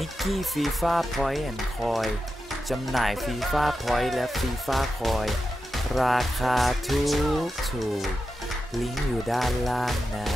นิกกี้ฟีฟ่าพอยต์แอนด์คอยจำหน่ายฟีฟ่าพอยต์และฟีฟ่าคอยราคาถูกถูกลิงก์อยู่ด้านล่างนะ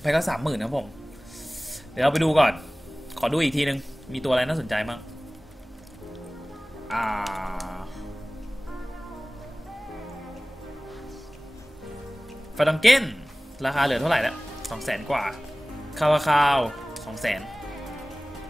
ไปก็สามหมื่นนะผม เดี๋ยวเราไปดูก่อน ขอดูอีกทีนึง มีตัวอะไรน่าสนใจบ้างอ่าฟาดังเก้น ราคาเหลือเท่าไหร่แล้ว สองแสนกว่า คาวาคาวสองแสน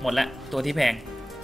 หมดล้วตัวที่แพง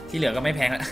ที่เหลือก็ไม่แพงล้ว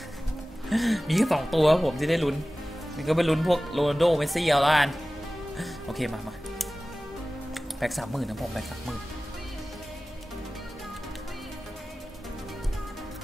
มีแค่สองตัวครับผมที่ได้ลุ้นนี่ก็ไปลุ้นพวกโรนัลโดเมสซี่เอาละกันโอเคมามาแพ็กสามหมื่นนะผมแพ็กสามหมื่น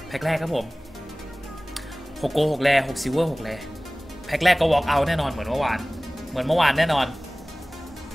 แพ็กแรกครับผมหกโกหกแรหกซิลเวอร์หกแรแพ็กแรกก็วอล์กเอาแน่นอนเหมือนเมื่อวาน เหมือนเมื่อวานแน่นอน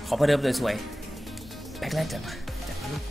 ขอประเดิมสวยๆ แพ็กแรกจัดมา จัดมาลูก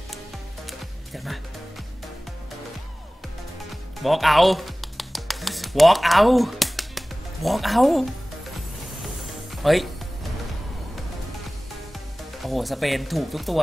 จัดมาวอล์กเอาวอล์กเอาวอล์กเอาเฮ้ย โอ้โห สเปนถูกทุกตัว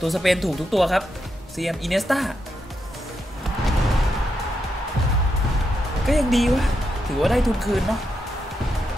ตัวสเปนถูกทุกตัวครับ CM Iniesta ก็ยังดีวะ ถือว่าได้ทุนคืนเนาะ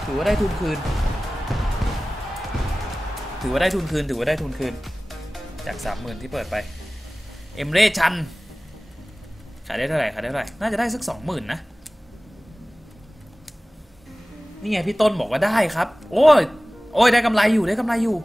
ถือว่าได้ทุนคืน ถือว่าได้ทุนคืน ถือว่าได้ทุนคืน จากสามหมื่นที่เปิดไป เอ็มเรชัน ขายได้เท่าไหร่ ขายได้เท่าไหร่ น่าจะได้สักสองหมื่นนะ นี่ไงพี่ต้นบอกว่าได้ครับ โอ้ย โอ้ยได้กำไรอยู่ได้กำไรอยู่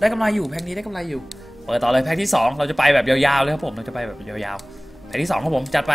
ได้กำไรอยู่แพ็คนี้ได้กำไรอยู่ เปิดต่อเลยแพ็คที่2เราจะไปแบบยาวๆเลยครับผม เราจะไปแบบยาวๆ แพ็คที่2ครับผม จัดไป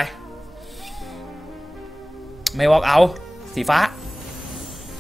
ไม่วอล์กเอาสีฟ้า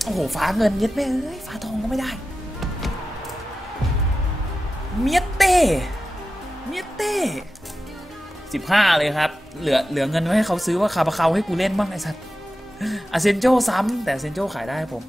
โอ้โห ฟ้าเงินย็ดไม่เอ้ย ฟ้าทองก็ไม่ได้ เมียเต้เมียเต้สิบห้าเลยครับ เหลือเหลือเงินไว้ให้เขาซื้อว่าคาบาเขาให้กูเล่นบ้างไอ้สัตว์อาเซนโจซ้ำแต่อาเซนโจขายได้ผม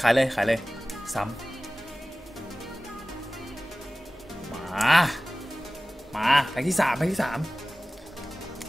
ขายเลยขายเลยซ้ำมา มาแพ็กที่สามแพ็กที่สาม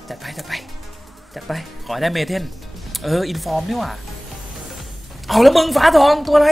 จัดไปจัดไปจัดไปขอได้เมเทนเอออินฟอร์มนี่หว่าเอาแล้วมึงฟ้าทองตัวอะไร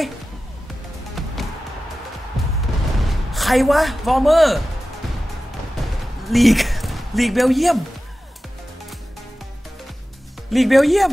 ใครวะฟอร์เมอร์ลีกลีกเบลเยียมลีกเบลเยียม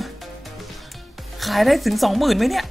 ขายได้ถึงสองหมื่นไหมเนี่ย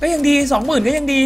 ก็ยังดีสองหมื่นก็ยังดี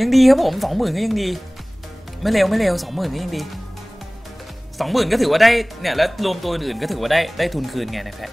ยังดีครับผมสองหมื่นก็ยังดี ไม่เร็วไม่เร็วสองหมื่นก็ยังดีสองหมื่นก็ถือว่าได้เนี่ยแล้วรวมตัวอื่นก็ถือว่าได้ได้ทุนคืนไงนะแพ็ค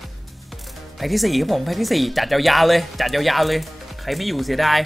แพ็ที่สี่ครับผมแพ็ที่สี่จัดยาวๆเลย จัดยาวๆเลย ใครไม่อยู่เสียดาย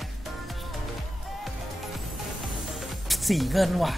สี่เงินว่ะ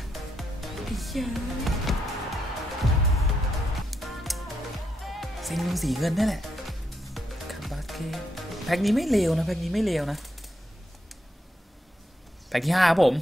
เซ็งลงสีเงินนี่แหละคาบาเคแพ็คนี้ไม่เลวนะ แพ็คนี้ไม่เลวนะ แพ็คที่ห้าครับผม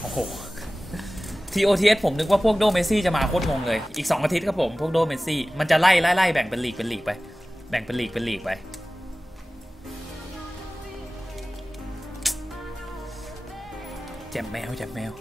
โอ้โห TOTS ผมนึกว่าพวกโดเมซี่จะมาโคตรงงเลย อีก 2 อาทิตย์ครับผม พวกโดเมซี่ มันจะไล่ไล่ไล่แบ่งเป็นลีกเป็นลีกไป แบ่งเป็นลีกเป็นลีกไป แจมแมวแจมแมว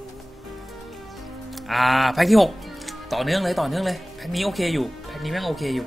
อ่าแพ็คที่6ต่อเนื่องเลยต่อเนื่องเลยแพ็คนี้โอเคอยู่แพ็คนี้แม่งโอเคอยู่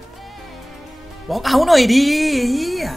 วอล์กเอาหน่อยดีเฮีย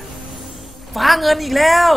ฟ้าเงินอีกแล้ว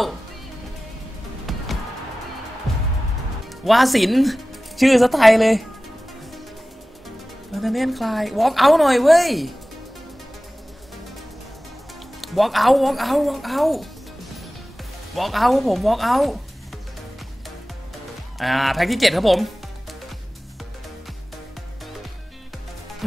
วาสินชื่อสไตล์เลยมาเนียนคลายวอล์กเอาหน่อยเว้ยวอล์กเอาวอล์กเอาวอล์กเอาวอล์กเอาผมวอล์กเอา อ่าแพ็คที่ 7 ครับผม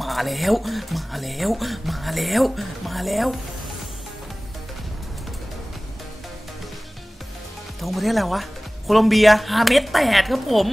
มาแล้ว มาแล้ว มาแล้ว มาแล้วตรงประเทศอะไรวะ โคลอมเบียฮาเมสแตดครับผม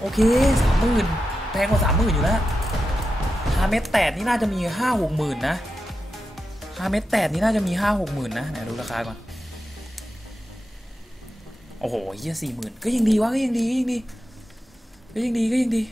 โอเคสามหมื่นแพงกว่าสามหมื่นอยู่แล้วฮาเมสแตดนี่น่าจะมีห้าหกหมื่นนะฮาเมสแตดนี่น่าจะมีห้าหกหมื่นนะไหนดูราคาก่อน โอ้โหเฮียสี่หมื่นก็ยังดีวะก็ยังดีก็ยังดี ก็ยังดีก็ยังดี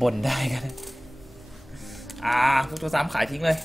บ่นได้กันอ่าพวกตัวสามขายทิ้งเลย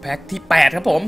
แพ็คที่8ครับผม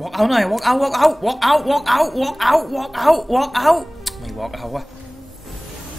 วอล์กเอาหน่อยวอล์กเอาวอล์กเอาวอล์กเอาวอล์กเอาวอล์กเอาวอล์กเอาวอล์กเอาไม่วอล์กเอาวะ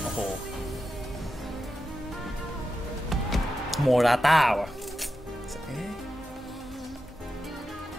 โอ้โหโมราต้าว่ะ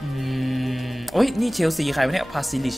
อืมโอ้ย นี่เชลซีใครวะเนี่ยพาซิลิช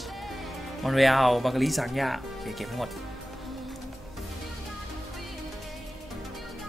มอนเรียลบาการีซังยาโอเคเก็บให้หมด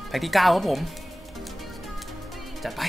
แพ็กที่ 9 ครับผม จัดไป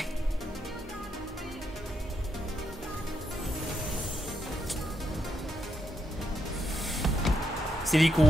ซิลิกู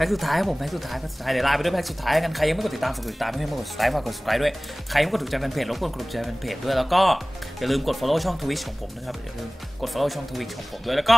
พ็กสุดท้ายครับผมแพ็กสุดท้ายแพ็กสุดท้ายเดี๋ยวลาไปด้วยแพ็กสุดท้ายกันใครยังไม่กดติดตามฝากกดติดตามไม่ให้มากด subscribe ฝากกด subscribe ด้วยใครยังไม่กดถูกใจแฟนเพจรบกวนกดถูกใจแฟนเพจด้วยแล้วก็อย่าลืมกด follow ช่อง Twitch ของผมนะครับอย่าลืมกด follow ช่อง Twitch ของผมด้วยแล้วก็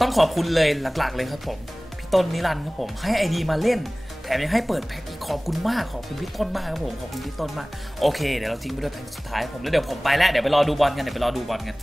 ต้องขอบคุณเลยหลักๆ เลยครับผมพี่ต้นนิรันดร์ครับผมให้ไอดีมาเล่นแถมยังให้เปิดแพ็กอีกขอบคุณมากขอบคุณพี่ต้นมากครับผมขอบคุณพี่ต้นมากโอเคเดี๋ยวเราทิ้งไปด้วยแพ็กสุดท้ายผมแล้วเดี๋ยวผมไปแล้วเดี๋ยวไปรอดูบอลกันเดี๋ยวไปรอดูบอลกัน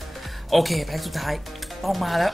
โอเคแพ็กสุดท้ายต้องมาแล้ว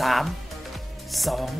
สามสอง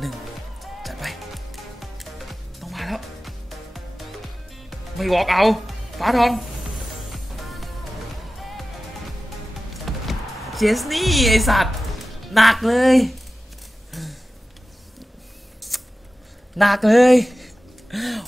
หนึ่งจัดไป ต้องมาแล้ว ไม่วอกเอาฟ้าทองเจสนี่ ไอสัตว์ หนักเลย หนักเลย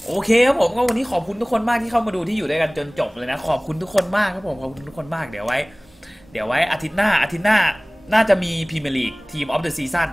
โอเคครับผมก็วันนี้ขอบคุณทุกคนมากที่เข้ามาดูที่อยู่ด้วยกันจนจบเลยนะ ขอบคุณทุกคนมากครับผมขอบคุณทุกคนมากเดี๋ยวไว้ เดี๋ยวไว้อาทิตย์หน้าอาทิตย์หน้า น่าจะมีพรีเมียร์ลีกทีมออฟเดอะซีซั่น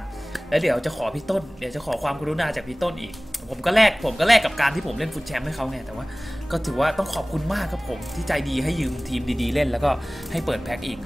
แล้วเดี๋ยวจะขอพี่ต้น เดี๋ยวจะขอความกรุณาจากพี่ต้นอีก ผมก็แลกผมก็แลกกับการที่ผมเล่นฟุตแชมป์ให้เขาไงแต่ว่า ก็ถือว่าต้องขอบคุณมากครับผมที่ใจดีให้ยืมทีมดีๆเล่น แล้วก็ให้เปิดแพ็คอีก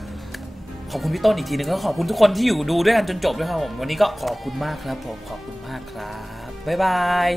ขอบคุณพี่ต้นอีกทีหนึงแล้วขอบคุณทุกคนที่อยู่ดูด้วยกันจนจบด้วยครับผมวันนี้ก็ขอบคุณมากครับผมขอบคุณมากครับบ๊ายบาย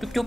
จุ๊บ